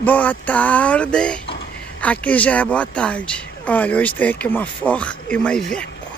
Boa tarde. Aqui já é boa tarde. Olha, hoje tem aqui uma For e uma Iveco.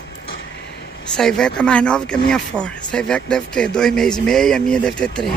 Essa Iveco é mais nova que a minha For. Essa Iveco deve ter dois meses e meio a minha deve ter três.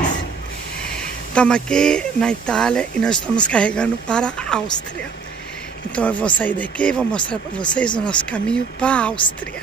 Estamos aqui na Itália e nós estamos carregando para a Áustria. Então eu vou sair daqui e vou mostrar para vocês o nosso caminho para a Áustria.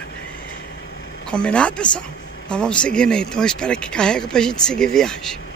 Combinado, pessoal? Nós vamos seguindo aí. Então eu espero que carregue para a gente seguir viagem.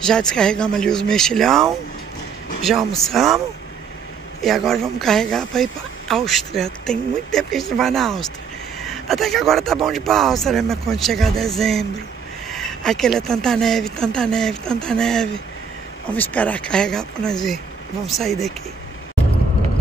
Já descarregamos ali os mexilhão, já almoçamos e agora vamos carregar para ir para Áustria. Tem muito tempo que a gente não vai na Áustria. Até que agora tá bom de ir para Áustria, né? Mas quando chegar dezembro, aquele é tanta neve, tanta neve, tanta neve. Vamos esperar carregar para nós ir. Vamos sair daqui.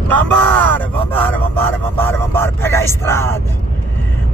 Vambora, vambora, vambora, vambora, vambora pegar a estrada.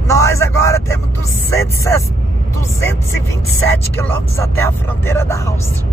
Nós agora temos 260 227 quilômetros até a fronteira da Áustria.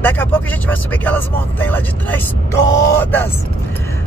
Daqui a pouco a gente vai subir aquelas montanhas lá de trás todas.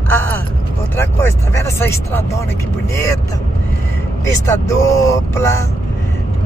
Ah, outra coisa, tá vendo essa estradona que bonita? Pista dupla,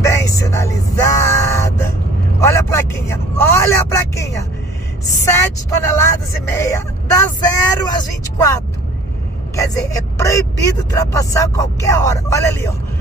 bem sinalizada. Olha a plaquinha, olha a plaquinha. 7 toneladas e meia, da 0 às 24. Quer dizer, é proibido ultrapassar a qualquer hora. Olha ali, ó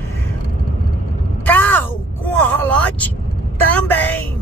Carro com rolote também.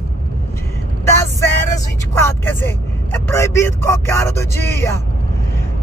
Das 0 às 24. Quer dizer, é proibido qualquer hora do dia.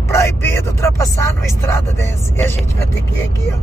Proibido ultrapassar numa estrada dessa. E a gente vai ter que ir aqui, ó.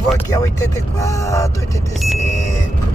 Vou aqui a 84, 85.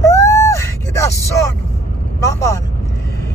Uh, que dá sono. Vambora.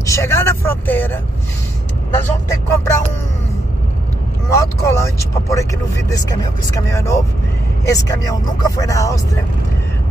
Chegar na fronteira, nós vamos ter que comprar um, um autocolante para pôr aqui no vidro desse caminhão, porque esse caminhão é novo esse caminhão nunca foi na Áustria.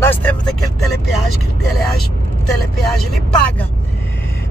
Nós temos aquele telepeagem, aquele telepeagem, telepeagem ele paga.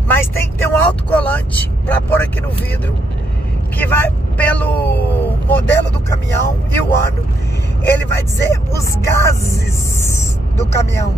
Mas tem que ter um autocolante para pôr aqui no vidro, que vai pelo modelo do caminhão e o ano. Ele vai dizer os gases do caminhão.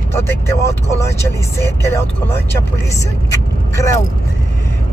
Então tem que ter um autocolante ali. Sem aquele autocolante, a polícia creu.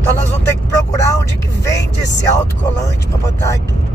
Então nós vamos ter que procurar onde que vende esse autocolante para botar aqui.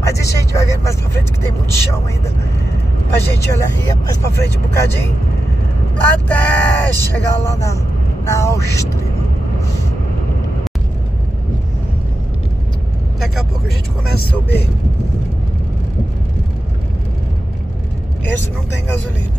Mas isso a gente vai vendo mais pra frente, que tem muito chão ainda. Pra gente olhar aí mais pra frente um bocadinho. Até chegar lá na, na Áustria. Daqui a pouco a gente começa a subir. Esse não tem gasolina.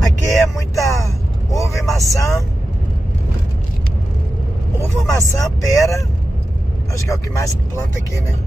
Aqui é muita uva e maçã uva, maçã, pera. Acho que é o que mais planta aqui, né?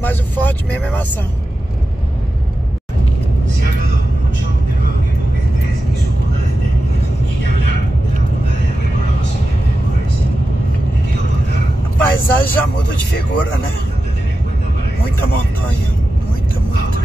Mas o forte mesmo é maçã. A paisagem já muda de figura, né? Muita montanha, muita, muita.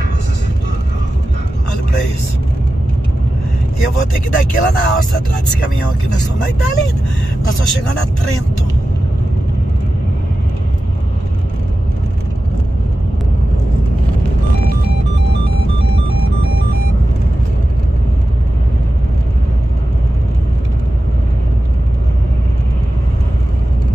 Olha pra isso. E eu vou ter que daqui lá na Áustria atrás desse caminhão aqui. Nós estamos na Itália ainda. Nós estamos chegando a Trento.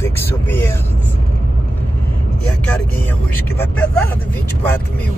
tem que subir elas. E a carguinha hoje que vai pesada, 24 mil.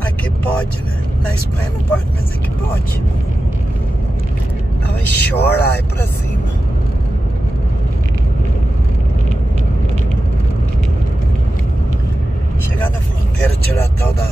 Aqui pode, né? Na Espanha não pode, mas aqui pode. Ela vai chorar aí pra cima. Chegar na fronteira, tirar tal da,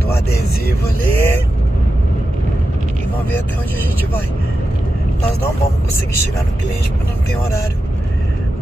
do adesivo ali. E vamos ver até onde a gente vai. Nós não vamos conseguir chegar no cliente porque não tem horário.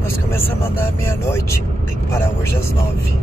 Nós começamos a andar meia-noite, tem que parar hoje às nove.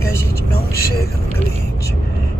E a gente não chega no cliente.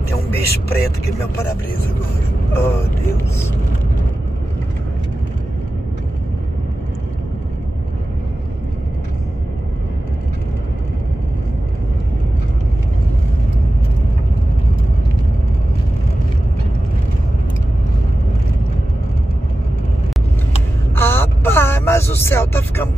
Tem um bicho preto aqui no meu para-brisa agora. Oh, Deus.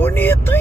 Bonito,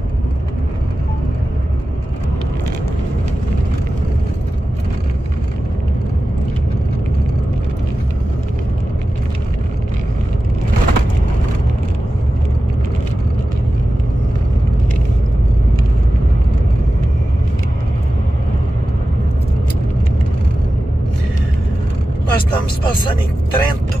estamos passando em Trento.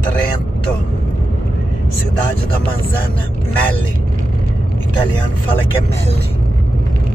Trento. Cidade da manzana. Melle. Italiano fala que é Melle.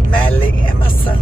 Melle é maçã.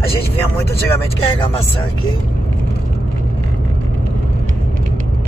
A gente vinha muito antigamente carregar maçã aqui.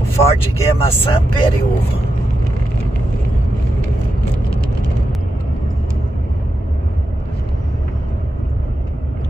O forte aqui é maçã, pera.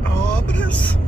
Obras.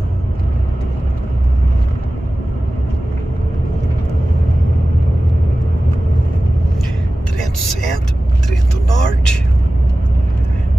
Trento Centro, Trento Norte.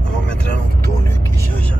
Nós vamos entrar num túnel aqui já já.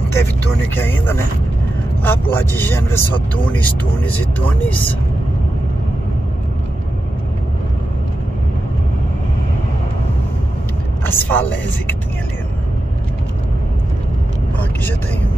Não teve túnel aqui ainda, né? Lá pro lado de Gênova é só túneis, túneis e túneis. As falésias que tem ali. Ó, aqui já tem um.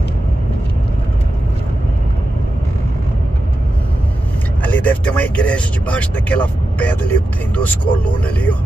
Ali deve ter uma igreja debaixo daquela pedra ali, tem duas colunas ali, ó.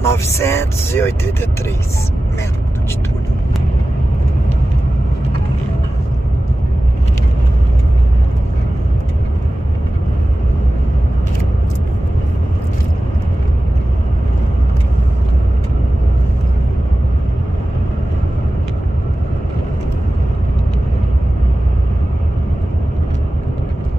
Novecentos e oitenta e três metros de túnel.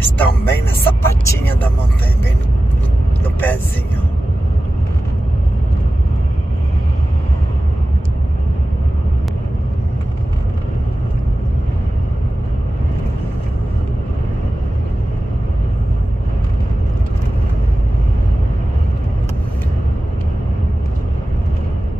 Estão bem na sapatinha da montanha, bem no, no, no pezinho.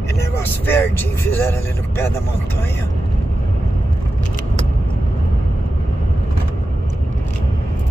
Que negócio verdinho fizeram ali no pé da montanha.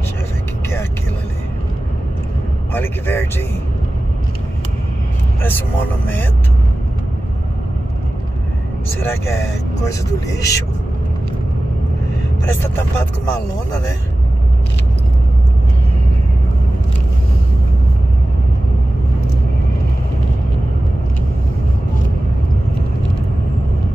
Deixa eu ver o que, que é aquilo ali. Olha que verdinho. Um monumento. Será que é coisa do lixo? Parece que tá tampado com uma lona, né?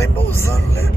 falar em Bolsonaro, né?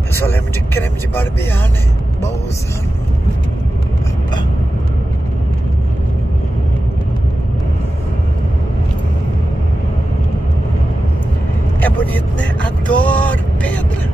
O pessoal é lembra de creme de barbear, né? Bolsonaro. É bonito, né? Adoro pedra.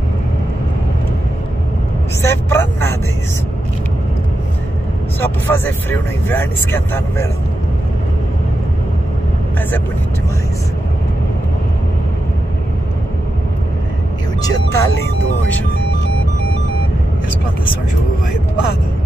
Serve pra nada isso. Só pra fazer frio no inverno e esquentar no verão. Mas é bonito demais. Dia tá lindo hoje, né? E as plantações de uva aí do lado.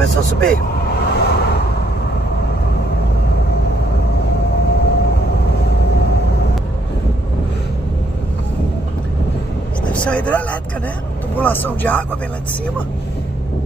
começou a subir. Isso uma hidrelétrica, né? Tubulação de água vem lá de cima.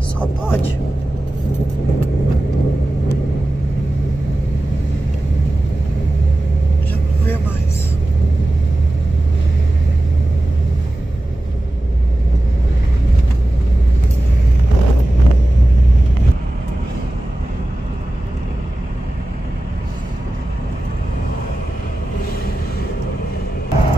Só pode.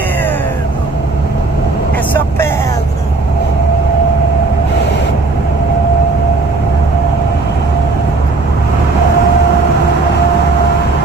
Subindo. É só pedra.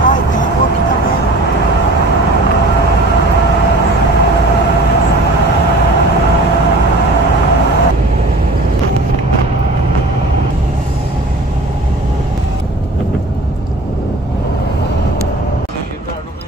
Ai, derramou aqui também.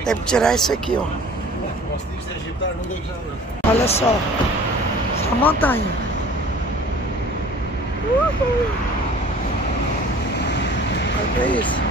Tem que tirar isso aqui, ó. Olha só. Essa montanha. Uhul. Olha isso.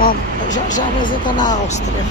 Ó, já, já nós entramos na Áustria.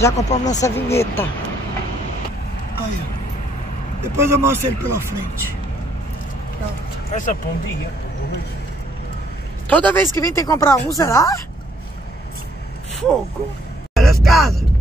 Já compramos nossa vinheta. Aí, ó. Depois eu mostro ele pela frente. Pronto. Essa pontinha, Toda vez que vem tem que comprar um, será? Fogo. Olha as casas.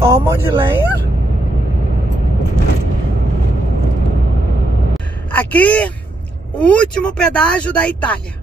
Lenha. Aqui, o último pedágio da Itália.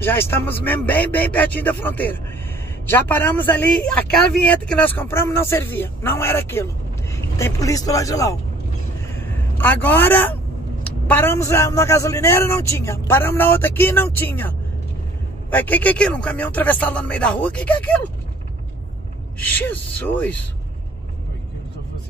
Já estamos mesmo bem, bem pertinho da fronteira. Já paramos ali, aquela vinheta que nós compramos não servia, não era aquilo. Tem polícia do lado de lá. Agora, paramos na gasolineira, não tinha. Paramos na outra aqui, não tinha. O que, que é aquilo? Um caminhão atravessado lá no meio da rua? O que, que é aquilo? Jesus!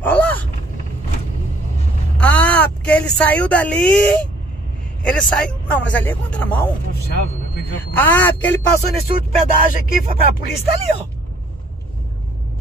Olha lá! Ah, porque ele saiu dali. Ele saiu. Não, mas ali é contramão. Tá né? Ah, porque ele passou nesse último pedágio aqui e foi pra polícia tá ali, ó.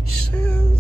Jesus.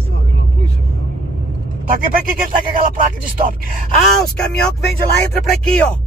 Tá aqui, pra que, que ele tá com aquela placa de stop? Ah, os caminhões que vêm de lá entram pra aqui, ó.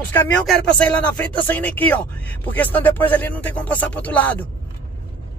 Os caminhões que eram pra sair lá na frente tá saindo aqui, ó. Porque senão depois ali não tem como passar pro outro lado.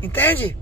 Entende?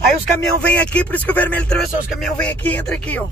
Aí os caminhões vêm aqui, por isso que o vermelho atravessou. Os caminhões vêm aqui e entram aqui, ó.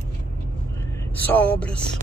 Só obras.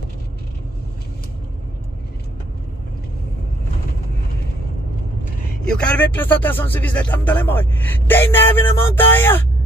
E o cara veio prestar atenção no serviço dele, tá no telemóvel. Tem neve na montanha!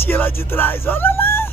Pontinha lá de trás, olha lá!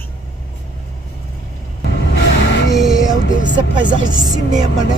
Meu Deus, isso é paisagem de cinema, né?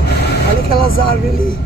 Olha aquelas árvores ali.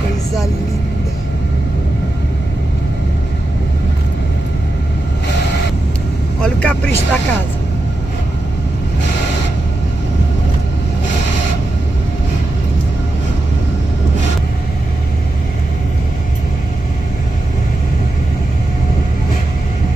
Coisa linda. Olha o capricho da casa.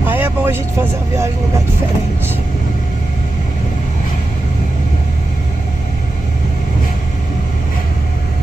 Aí é bom a gente fazer uma viagem em um lugar diferente.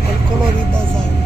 Olha o colorido das árvores.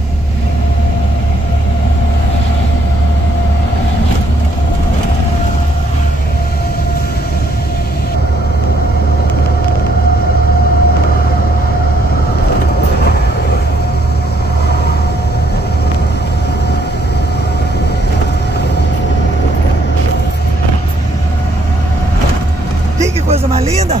coisa mais linda?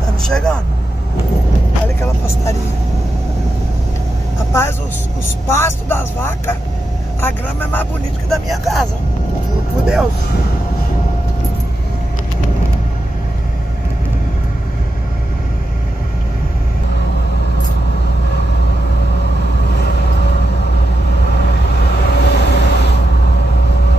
Estamos chegando. Olha aquela pastaria. Rapaz, os, os pastos das vacas, a grama é mais bonita que da minha casa. Juro por Deus.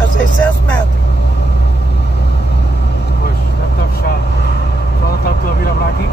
É 600 metros. Pois, deve estar fechado. Só está tudo a vir para aqui.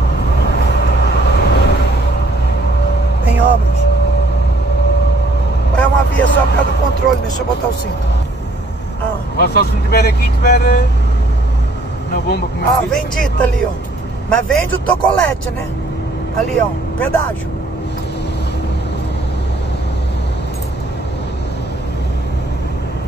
Tem obras. Ou é uma via só por causa do controle, deixa eu botar o cinto. Ah, Agora só se não tiver aqui, tiver eh, na bomba como é ah que diz. vendita ali, ó. Mas vende o tocolete, né? Ali, ó, pedágio.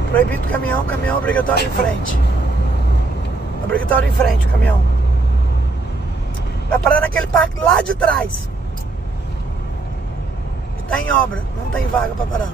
Proibido caminhão, caminhão obrigatório em frente. Obrigatório em frente o caminhão. Vai parar naquele parque lá de trás. Que tá em obra, não tem vaga pra parar.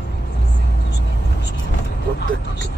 Puta que-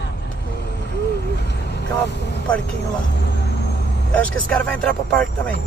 Tem um parquinho lá. Eu acho que esse cara vai entrar pro parque também.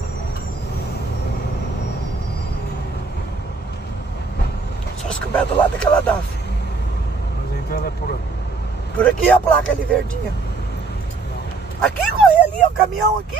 Do lado daquela DAF. Mas a entrada é por aqui. Por aqui a placa ali verdinha. Aqui corre ali, o caminhão aqui.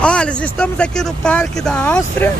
Olha, estamos aqui no Parque da Áustria.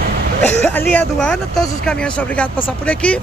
Ali é aduana, todos os caminhões são obrigados a passar por aqui.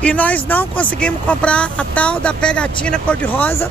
E nós não conseguimos comprar a tal da pegatina cor-de-rosa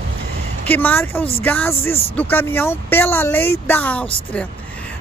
que marca os gases do caminhão pela lei da Áustria.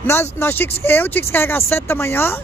Nós, nós tinha que- eu tinha que carregar às 7 da manhã,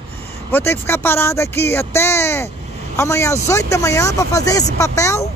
vou ter que ficar parado aqui até amanhã às 8 da manhã para fazer esse papel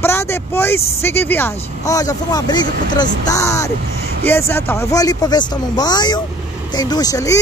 para depois seguir viagem. Ó, já foi uma briga com o transitário e etc. Eu vou ali para ver se tomo um banho, tem ducha ali,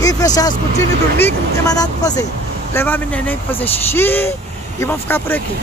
e fechar as cortinas e dormir que não tem mais nada para fazer. Levar meu neném para fazer xixi e vamos ficar por aqui.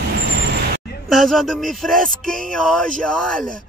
Nós vamos dormir fresquinho hoje, olha.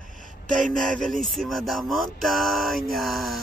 Tem neve ali em cima da montanha.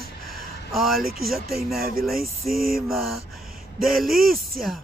Olha que já tem neve lá em cima. Delícia!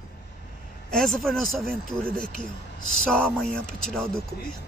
Essa foi nossa aventura daqui, ó. Só amanhã para tirar o documento.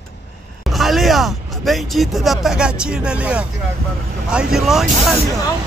Ali, ó, a bendita da pegatina ali, ó. Aí de longe tá ali, ó.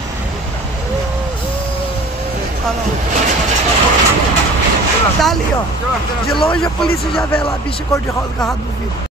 Tá ali, ó. De longe a polícia já vê lá, bicha cor-de-rosa agarrada no vidro.